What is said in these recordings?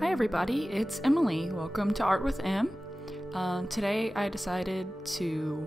Hi, everybody, it's Emily. Welcome to Art with Em. Um, today, I decided to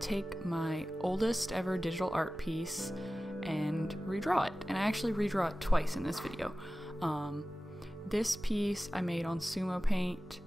take my oldest ever digital art piece and redraw it. And I actually redraw it twice in this video. Um, this piece I made on Sumo Paint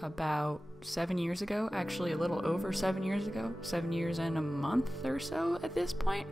about seven years ago, actually, a little over seven years ago, seven years and a month or so at this point.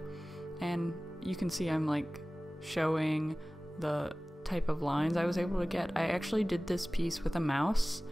And you can see I'm like showing the type of lines I was able to get. I actually did this piece with a mouse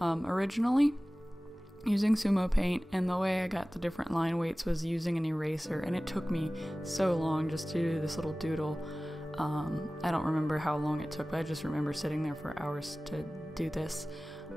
um, originally using Sumo Paint, and the way I got the different line weights was using an eraser, and it took me so long just to do this little doodle. Um, I don't remember how long it took, but I just remember sitting there for hours to do this.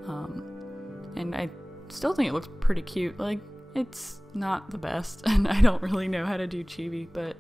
Um, and I still think it looks pretty cute. Like, it's not the best, and I don't really know how to do chibi, but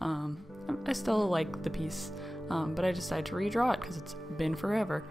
um, I still like the piece. Um, but I decided to redraw it because it's been forever.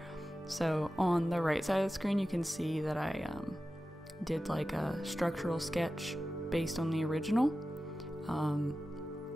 So on the right side of the screen, you can see that I um, did like a structural sketch based on the original, um,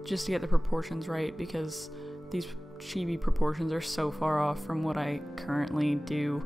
just to get the proportions right because these chibi proportions are so far off from what I currently do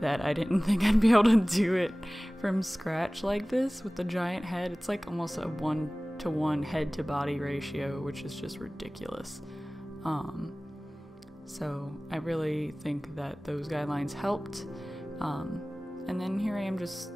that I didn't think I'd be able to do it from scratch like this with the giant head. It's like almost a one to one head to body ratio, which is just ridiculous. Um, so I really think that those guidelines helped. Um, and then here I am just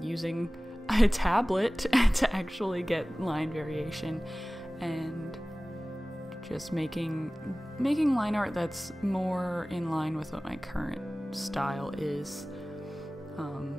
using a tablet to actually get line variation and just making making line art that's more in line with what my current style is. Um,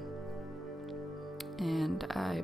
and I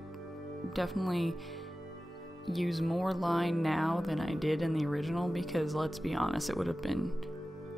definitely use more line now than I did in the original because let's be honest, it would have been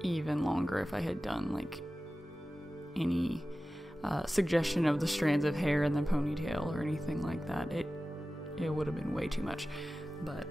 even longer if I had done like any uh, suggestion of the strands of hair in the ponytail or anything like that. It it would have been way too much. But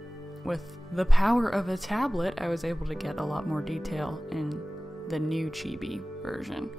with the power of a tablet, I was able to get a lot more detail in the new chibi version.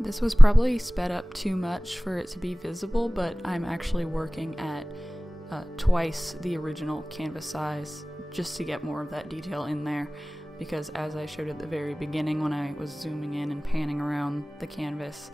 This was probably sped up too much for it to be visible, but I'm actually working at uh, twice the original canvas size just to get more of that detail in there because as I showed at the very beginning when I was zooming in and panning around the canvas,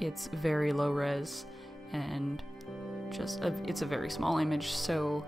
it's very low res and just a, it's a very small image so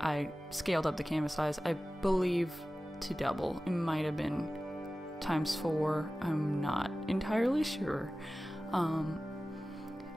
I scaled up the canvas size I believe to double. It might have been times four. I'm not entirely sure. Um,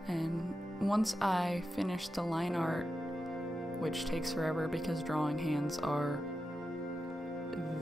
and once I finished the line art which takes forever because drawing hands are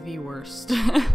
the worst. I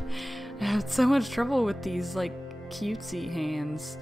have so much trouble with these like cutesy hands.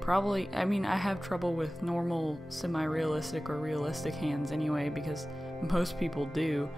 Probably, I mean, I have trouble with normal semi realistic or realistic hands anyway because most people do.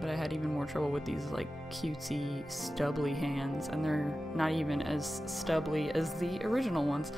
But I had even more trouble with these like cutesy, stubbly hands, and they're not even as stubbly as the original ones,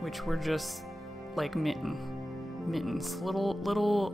which were just like mitten mittens, little little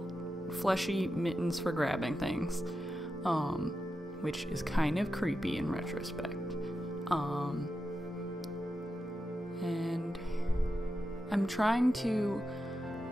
fleshy mittens for grabbing things, um, which is kind of creepy in retrospect. Um, and I'm trying to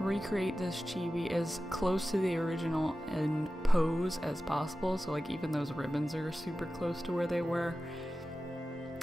recreate this chibi as close to the original in pose as possible. So, like, even those ribbons are super close to where they were,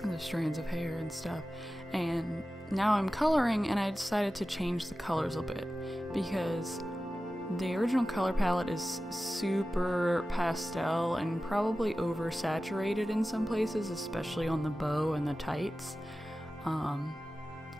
the strands of hair and stuff. And now I'm coloring, and I decided to change the colors a bit because the original color palette is super pastel and probably oversaturated in some places, especially on the bow and the tights. Um,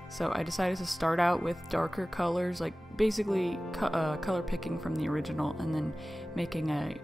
so I decided to start out with darker colors, like basically co uh, color picking from the original and then making a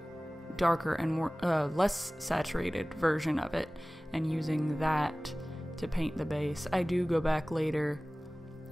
darker and more uh, less saturated version of it and using that to paint the base. I do go back later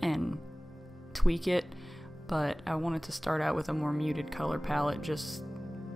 and tweak it but I wanted to start out with a more muted color palette just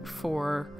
for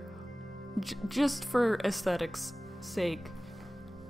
just for aesthetics sake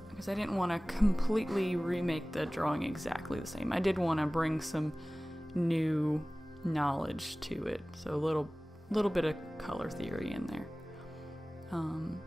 because I didn't want to completely remake the drawing exactly the same. I did want to bring some new knowledge to it, so a little little bit of color theory in there. Um,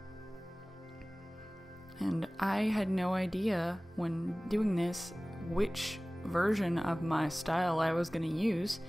and I had no idea when doing this which version of my style I was going to use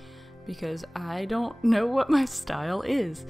because I don't know what my style is.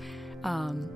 Um,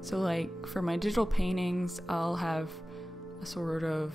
so, like, for my digital paintings, I'll have a sort of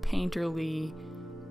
painterly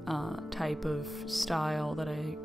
uh, type of style that I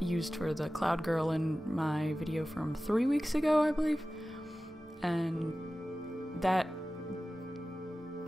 used for the Cloud Girl in my video from three weeks ago, I believe. And that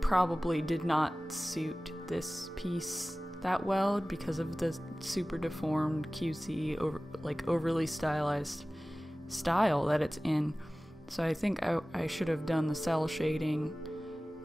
probably did not suit this piece that well because of the super deformed, cutesy, over, like overly stylized style that it's in. So I think I, I should have done the cel shading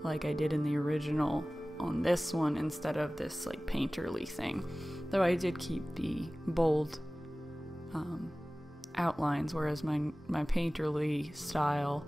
like I did in the original on this one instead of this like painterly thing. Though I did keep the bold um, outlines, whereas my my painterly style,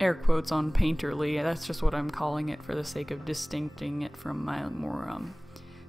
air quotes on painterly, that's just what I'm calling it for the sake of distincting it from my more um,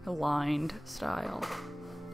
aligned style.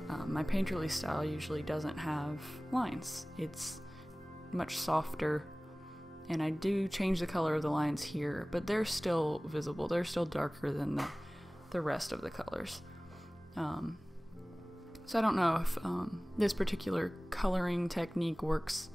Um, my painterly style usually doesn't have lines. It's much softer and I do change the color of the lines here, but they're still visible. They're still darker than the, the rest of the colors. Um, so I don't know if um, this particular coloring technique works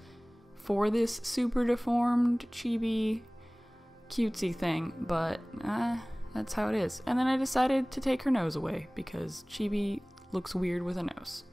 for this super deformed chibi cutesy thing, but uh, that's how it is. And then I decided to take her nose away because chibi looks weird with a nose.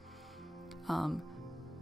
Um,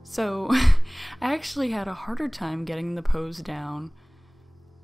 so I actually had a harder time getting the pose down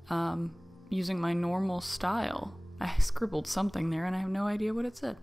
um, using my normal style. I scribbled something there and I have no idea what it said.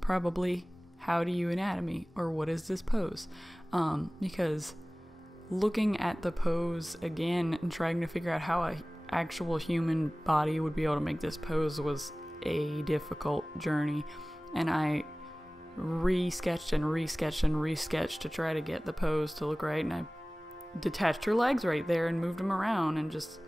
Probably, how do you anatomy? Or what is this pose? Um, because looking at the pose again and trying to figure out how a actual human body would be able to make this pose was a difficult journey. And I re-sketched and re-sketched and re-sketched to try to get the pose to look right and I detached her legs right there and moved them around and just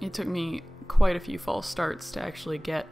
it took me quite a few false starts to actually get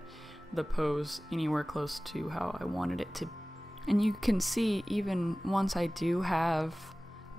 the pose anywhere close to how I wanted it to and you can see even once I do have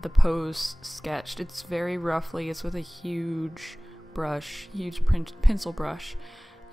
the pose sketched it's very roughly it's with a huge brush huge pencil brush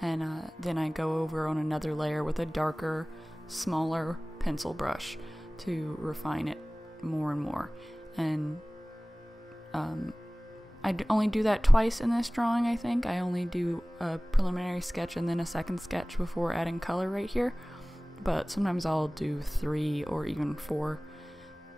and uh, then I go over on another layer with a darker smaller pencil brush to refine it more and more. And um, I only do that twice in this drawing, I think. I only do a preliminary sketch and then a second sketch before adding color right here. But sometimes I'll do three or even four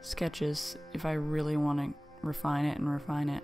sketches if I really want to refine it and refine it.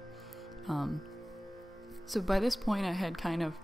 Um, so by this point, I had kind of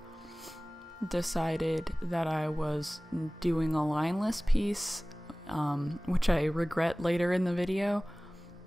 decided that I was doing a lineless piece, um, which I regret later in the video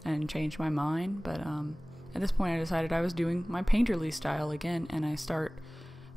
and changed my mind. But um, at this point, I decided I was doing my painterly style again, and I start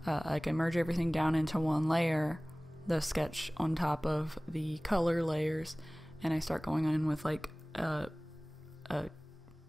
uh, like I merge everything down into one layer, the sketch on top of the color layers, and I start going in with like a, a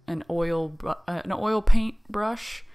an oil uh, an oil paint brush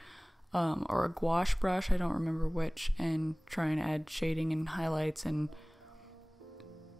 um, or a gouache brush, I don't remember which, and try and add shading and highlights and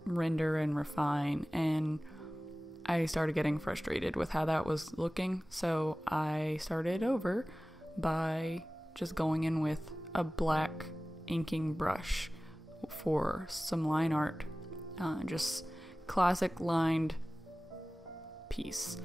render and refine. And I started getting frustrated with how that was looking, so I started over by just going in with a black inking brush for some line art. Uh, just classic lined piece.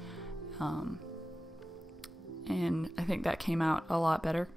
Um, and I think that came out a lot better.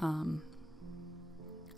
Um,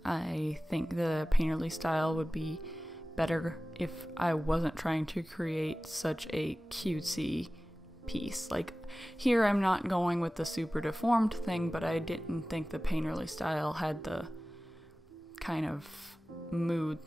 I think the painterly style would be better if I wasn't trying to create such a cutesy piece. Like here, I'm not going with the super deformed thing, but I didn't think the painterly style had the kind of mood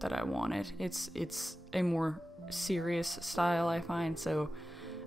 that I wanted. It's it's a more serious style I find, so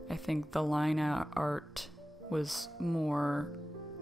I think the line art was more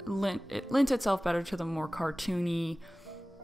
lent it lent itself better to the more cartoony,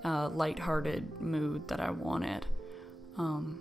uh, lighthearted mood that I wanted. Um,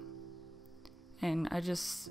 and I just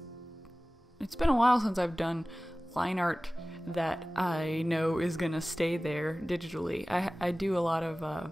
it's been a while since I've done line art that I know is gonna stay there digitally. I I do a lot of uh,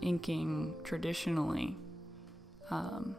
inking traditionally. Um,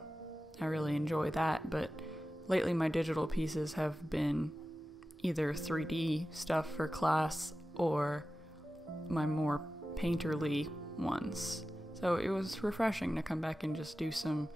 I really enjoy that, but lately my digital pieces have been either 3D stuff for class or my more painterly ones. So it was refreshing to come back and just do some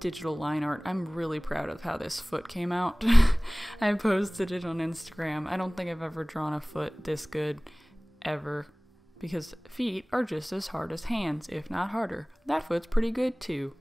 digital line art. I'm really proud of how this foot came out. I posted it on Instagram. I don't think I've ever drawn a foot this good ever. because feet are just as hard as hands, if not harder. That foot's pretty good too.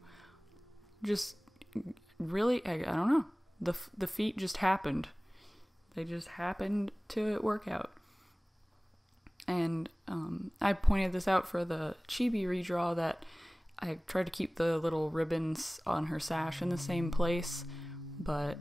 Just really, I, I don't know. The the feet just happened. They just happened to work out. And um, I pointed this out for the chibi redraw that I tried to keep the little ribbons on her sash in the same place, but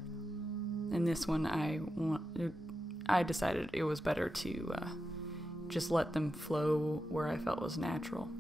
in this one I want I decided it was better to uh, just let them flow where I felt was natural.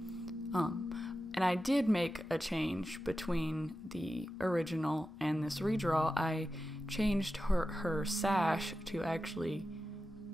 Um, and I did make a change between the original and this redraw. I changed her her sash to actually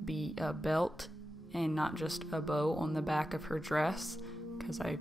be a belt and not just a bow on the back of her dress because I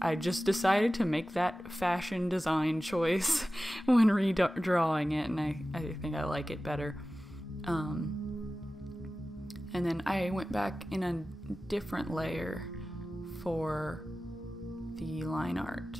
I just decided to make that fashion design choice when redrawing it and I, I think I like it better. Um, and then I went back in a different layer for the line art.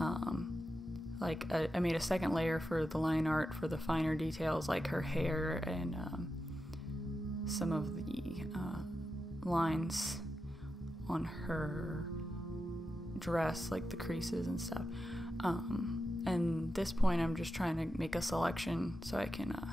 Um, like a, I made a second layer for the line art for the finer details like her hair and um, some of the uh, lines on her dress, like the creases and stuff. Um, and this point, I'm just trying to make a selection so I can uh,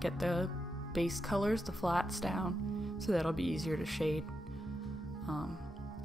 get the base colors, the flats down, so that'll be easier to shade. Um,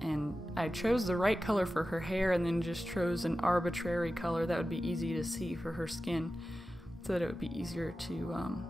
and I chose the right color for her hair and then just chose an arbitrary color that would be easy to see for her skin so that it would be easier to um,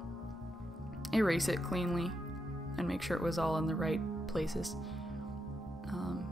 erase it cleanly and make sure it was all in the right places. Um,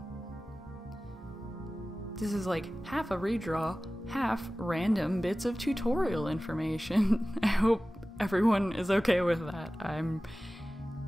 this is like half a redraw, half random bits of tutorial information. I hope everyone is okay with that. I'm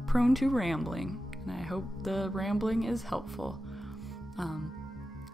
prone to rambling, and I hope the rambling is helpful. Um,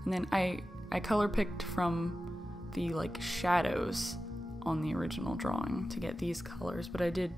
and then I I color picked from the like shadows on the original drawing to get these colors, but I did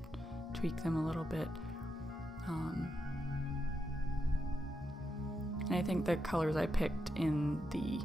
tweak them a little bit. Um, and I think the colors I picked in the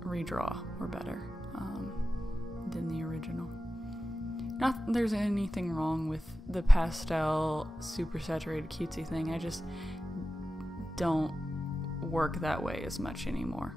redraw were better um, than the original. Not there's anything wrong with the pastel, super saturated cutesy thing. I just don't work that way as much anymore.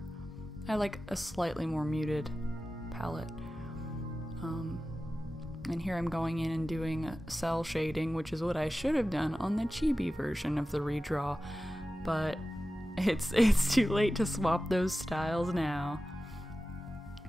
I like a slightly more muted palette. Um, and here I'm going in and doing cel shading, which is what I should have done on the chibi version of the redraw, but it's it's too late to swap those styles now.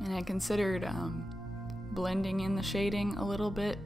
And I considered um, blending in the shading a little bit,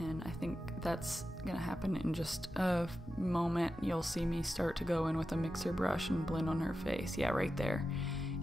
and I think that's gonna happen in just a moment. You'll see me start to go in with a mixer brush and blend on her face. Yeah, right there.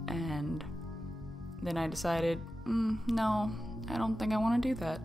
And then I decided, mm, no, I don't think I want to do that.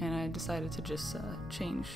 And I decided to just uh, change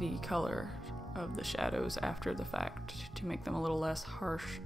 the color of the shadows after the fact to make them a little less harsh.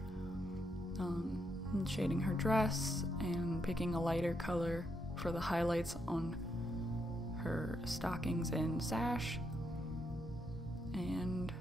Um, shading her dress and picking a lighter color for the highlights on her stockings and sash. And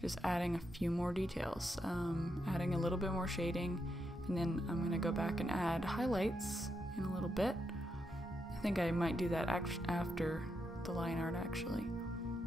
just adding a few more details, um, adding a little bit more shading, and then I'm gonna go back and add highlights in a little bit. I think I might do that after the line art actually.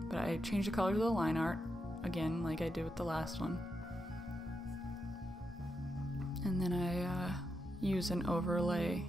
But I changed the colors of the line art again, like I did with the last one. And then I uh, use an overlay.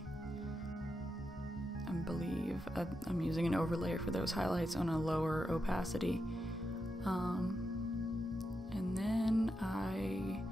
Believe I'm using an overlay for those highlights on a lower opacity. Um, and then I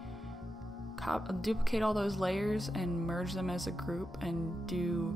duplicate all those layers and merge them as a group and do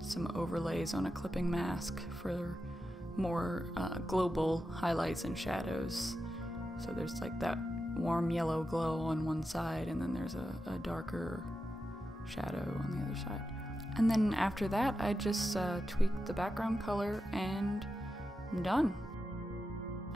some overlays on a clipping mask for more uh, global highlights and shadows. So there's like that warm yellow glow on one side, and then there's a, a darker shadow on the other side. And then after that, I just uh, tweaked the background color and I'm done.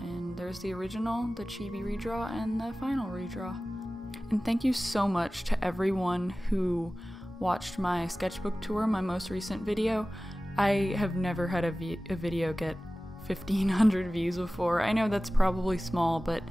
And there's the original, the chibi redraw, and the final redraw. And thank you so much to everyone who watched my sketchbook tour, my most recent video. I have never had a, vi- a video get 1500 views before. I know that's probably small, but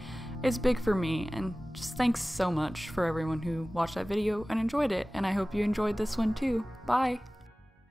it's big for me, and just thanks so much for everyone who watched that video and enjoyed it, and I hope you enjoyed this one too. Bye!